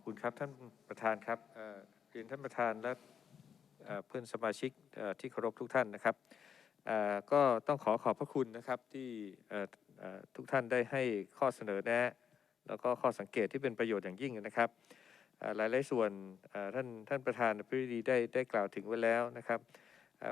อบคุณครับท่านประธานครับเรียนท่านประธานและเพื่อนสมาชิกที่เคารพทุกท่านนะครับก็ต้องขอขอบพระคุณนะครับที่ทุกท่านได้ให้ข้อเสนอแนะ แล้วก็ข้อสังเกตที่เป็นประโยชน์อย่างยิ่งนะครับเอ่อหลายส่วนท่านท่านประธานพิรดีได้ได้กล่าวถึงไว้แล้วนะครับ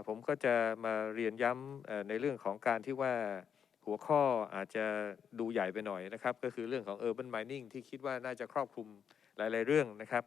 ผมก็จะมาเรียนย้ำในเรื่องของการที่ว่า หัวข้ออาจจะดูใหญ่ไปหน่อยนะครับ ก็คือเรื่องของ urban mining ที่คิดว่าน่าจะครอบคลุมหลาย ๆ เรื่องนะครับ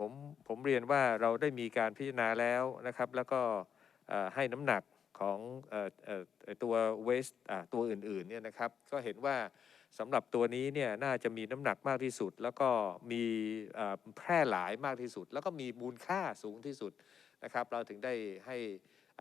ผมผมเรียนว่าเราได้มีการพิจารณาแล้วนะครับ แล้วก็ให้น้ำหนักของออตัว waste ตัวอื่น ๆ เนี่ยนะครับ ก็เห็นว่าสำหรับตัวนี้เนี่ยน่าจะมีน้ำหนักมากที่สุด แล้วก็มีแพร่หลายมากที่สุด แล้วก็มีมูลค่าสูงที่สุดนะครับ เราถึงได้ให้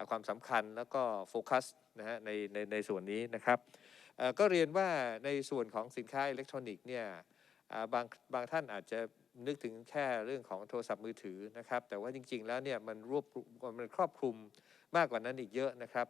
ความสำคัญแล้วก็โฟกัสนะฮะในในในส่วนนี้นะครับก็เรียนว่าในส่วนของสินค้าอิเล็กทรอนิกส์เนี่ยบางบางท่านอาจจะนึกถึงแค่เรื่องของโทรศัพท์มือถือนะครับ แต่ว่าจริงๆแล้วเนี่ยมันรวบมันครอบคลุมมากกว่านั้นอีกเยอะนะครับ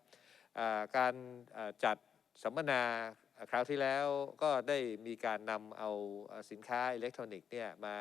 การจัดสัมมนาคราวที่แล้วก็ได้มีการนำเอาสินค้าอิเล็กทรอนิกส์เนี่ยมา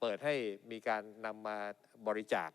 เปิดให้มีการนำมาบริจาค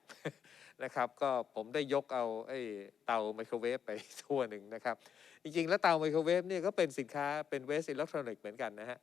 นะครับ ก็ผมได้ยกเอาไอ้เตาไมโครเวฟไปทั่วหนึ่งนะครับ จริงๆ แล้วเตาไมโครเวฟเนี่ยก็เป็นสินค้าเป็นเวสอิเล็กทรอนิกส์เหมือนกันนะฮะ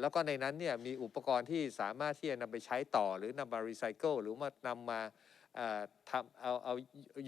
แล้วก็ในนั้นเนี่ยมีอุปกรณ์ที่สามารถที่จะนำไปใช้ต่อหรือนำมารีไซเคิลหรือมานำมาทำเอาเอา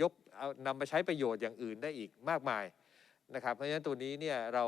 ยกเอานำมาใช้ประโยชน์อย่างอื่นได้อีกมากมาย นะครับเพราะฉะนั้นตัวนี้เนี่ยเรา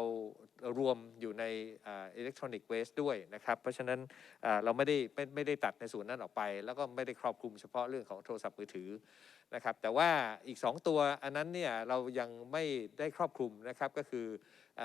รวมอยู่ในอิเล็กทรอนิกส์เวสด้วยนะครับ เพราะฉะนั้นเราไม่ได้ไม่ไม่ได้ตัดในส่วนนั้นออกไป แล้วก็ไม่ได้ครอบคลุมเฉพาะเรื่องของโทรศัพท์มือถือนะครับแต่ว่าอีก 2 ตัวอันนั้นเนี่ยเรายังไม่ได้ครอบคลุมนะครับก็คือ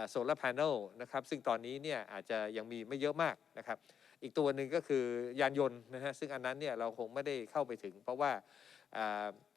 โซลาร์พา n นลนะครับซึ่งตอนนี้เนี่ยอาจจะยังมีไม่เยอะมากนะครับ อีกตัวหนึ่งก็คือยานยนต์นะฮะซึ่งอันนั้นเนี่ยเราคงไม่ได้เข้าไปถึง เพราะว่า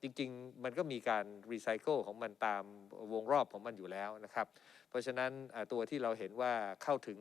จริงๆ มันก็มีการรีไซเคิลของมันตามวงรอบของมันอยู่แล้วนะครับ เพราะฉะนั้นตัวที่เราเห็นว่าเข้าถึง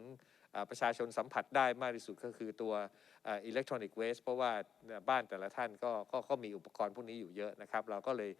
ประชาชนสัมผัสได้มากที่สุดก็คือตัวอิเล็กทรอนิกส์เวสเพราะว่าบ้านแต่ละท่านก็ก็ก็มีอุปกรณ์พวกนี้อยู่เยอะนะครับ เราก็เลย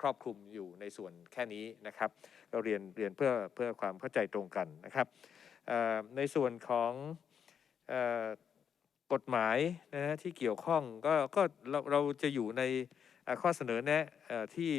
ครอบคลุมอยู่ในส่วนแค่นี้นะครับ เราเรียนเรียนเพื่อเพื่อความเข้าใจตรงกันนะครับในส่วนของอกฎหมายนะฮะที่เกี่ยวข้องก็ก็เราเราจะอยู่ใน ข้อเสนอแนะเอ่อที่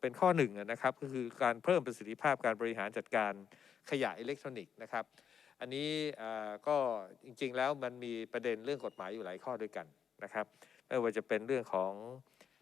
เป็นข้อหนึ่งนะครับก็คือการเพิ่มประสิทธิภาพการบริหารจัดการขยะอิเล็กทรอนิกส์นะครับอันนี้ก็จริงๆแล้วมันมีประเด็นเรื่องกฎหมายอยู่หลายข้อด้วยกันนะครับไม่ว่าจะเป็นเรื่องของ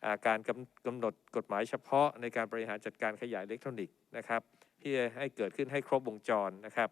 อการกำกำหนดกฎหมายเฉพาะในการบริหารจัดการขยะอิเล็กทรอนิกส์นะครับที่จะให้เกิดขึ้นให้ครบวงจรนะครับ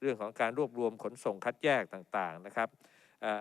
เรื่องของการรวบรวมขนส่งคัดแยกต่างๆนะครับ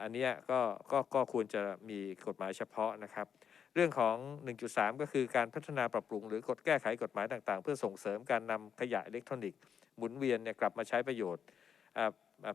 อันนี้ก็ก็ก็ควรจะมีกฎหมายเฉพาะนะครับ เรื่องของ 1.3 ก็คือการพัฒนาปรับปรุง หรือกฎแก้ไขกฎหมายต่างๆ เพื่อส่งเสริมการนำขยะอิเล็กทรอนิกส์หมุนเวียนเนี่ยกลับมาใช้ประโยชน์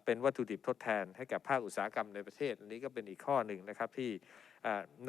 เป็นวัตถุดิบทดแทนให้กับภาคอุตสาหกรรมในประเทศอันนี้ก็เป็นอีกข้อหนึ่งนะครับที่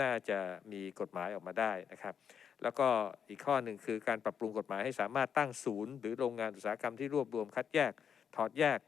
น่าจะมีกฎหมายออกมาได้นะครับ แล้วก็อีกข้อหนึ่งคือการปรับปรุงกฎหมายให้สามารถตั้งศูนย์ หรือโรงงานอุตสาหกรรมที่รวบรวมคัดแยก ถอดแยก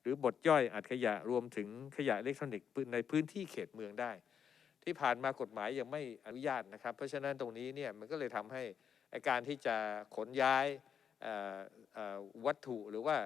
หรือบดย่อยอัดขยะรวมถึงขยะอิเล็กทรอนิกส์ในพื้นที่เขตเมืองได้ ที่ผ่านมากฎหมายยังไม่อนุญาตนะครับ เพราะฉะนั้นตรงนี้เนี่ยมันก็เลยทำให้การที่จะขนย้ายวัตถุหรือว่า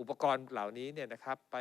อุปกรณ์เหล่านี้เนี่ยนะครับไป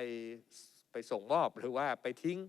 ไปส่งมอบหรือว่าไปทิ้ง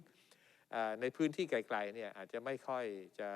ในพื้นที่ไกลๆเนี่ยอาจจะไม่ค่อยจะ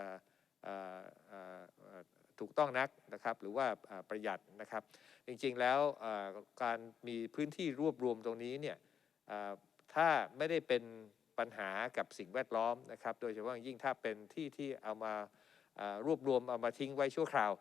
ถูกต้องนักนะครับ หรือว่าประหยัดนะครับ จริงๆแล้วการมีพื้นที่รวบรวมตรงนี้เนี่ยถ้าไม่ได้เป็น ปัญหากับสิ่งแวดล้อมนะครับโดยเฉพาะยิ่งถ้าเป็นที่ที่เอามาารวบรวมเอามาทิ้งไว้ชั่วคราว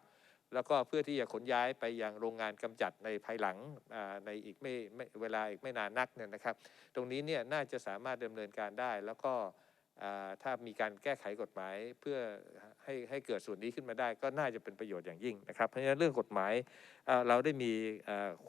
แล้วก็เพื่อที่จะขนย้ายไปยังโรงงานกำจัดในภายหลังในอีกไม่ไม่เวลาอีกไม่นานนักเนี่ยนะครับ ตรงนี้เนี่ยน่าจะสามารถดำเนินการได้ แล้วก็ถ้ามีการแก้ไขกฎหมายเพื่อให้ให้เกิดส่วนนี้ขึ้นมาได้ ก็น่าจะเป็นประโยชน์อย่างยิ่งนะครับ เพราะฉะนั้นเรื่องกฎหมายเราได้มี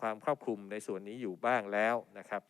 ความครอบคลุมในส่วนนี้อยู่บ้างแล้วนะครับ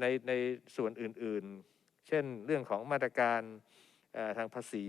ในในส่วนอื่นๆ เช่นเรื่องของมาตรการทางภาษี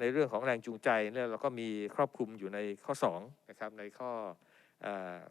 ในเรื่องของแรงจูงใจเนี่ยเราก็มีครอบคลุมอยู่ในข้อ2นะครับในข้อ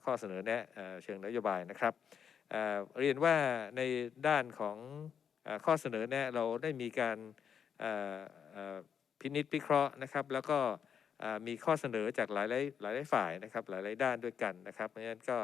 ข้อเสนอแนะเชิงนโยบายนะครับเรียนว่าในด้านของข้อเสนอแนะเราได้มีการพินิจพิเคราะห์นะครับ แล้วก็มีข้อเสนอจากหลายหลายหลายฝ่ายนะครับหลาย ๆ ด้านด้วยกันนะครับเพราะฉะนั้นก็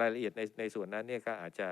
รายละเอียดในในส่วนนั้นเนี่ยก็อาจจะ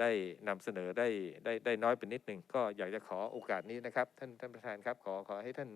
ได้นำเสนอได้ได้ได้น้อยไปนิดหนึ่งก็อยากจะขอโอกาสนี้นะครับ ท่านท่านประธานครับขอขอให้ท่าน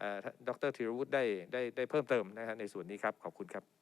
อ่าท่านดรธีรวุฒิได้ได้ได้เพิ่มเติมนะฮะในส่วนนี้ครับขอบคุณครับ